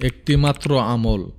একটিমাত্র আমল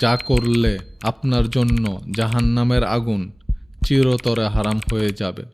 যা করলে আপনার জন্য জাহান্নামের আগুন চিরতরে হারাম হয়ে যাবে।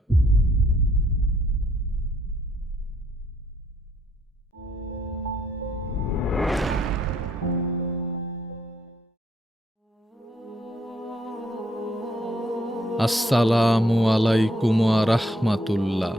আসসালামু আলাইকুম রাহমাতুল্লাহ।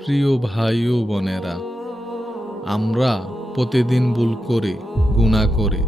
প্রিয় ভাই ও বোনেরা, আমরা প্রতিদিন ভুল করি, গুণা করি।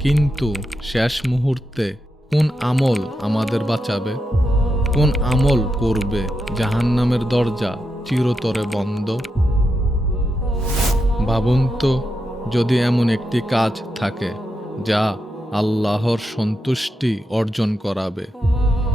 কিন্তু শেষ মুহূর্তে কোন আমল আমাদের বাঁচাবে? কোন আমল করবে জাহান্নামের দরজা চিরতরে বন্ধ? ভাবুন তো, যদি এমন একটি কাজ থাকে যা আল্লাহর সন্তুষ্টি অর্জন করাবে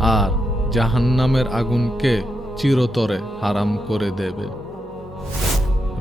আর জাহান্নামের আগুনকে চিরতরে হারাম করে দেবে।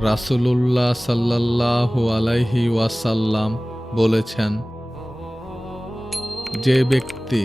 রাসূলুল্লাহ সাল্লাল্লাহু আলাইহি ওয়াসাল্লাম বলেছেন, যে ব্যক্তি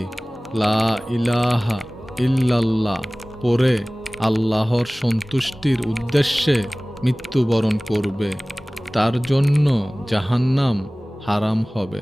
লা ইলাহা ইল্লাল্লাহ পরে আল্লাহর সন্তুষ্টির উদ্দেশ্যে মৃত্যুবরণ করবে, তার জন্য জাহান্নাম হারাম হবে।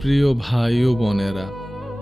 প্রিয় ভাই ও বোনেরা,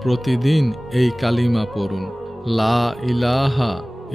প্রতিদিন এই কালিমা পড়ুন। লা ইলাহা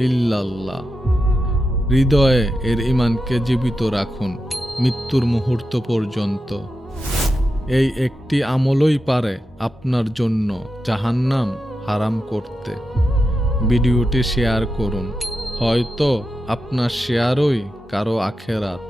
ইল্লাল্লাহ। হৃদয়ে এর ইমানকে জীবিত রাখুন মৃত্যুর মুহূর্ত পর্যন্ত। এই একটি আমলই পারে আপনার জন্য জাহান্নাম হারাম করতে। ভিডিওটি শেয়ার করুন, হয়তো আপনার শেয়ারই কারও আখেরাত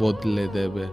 বদলে দেবে।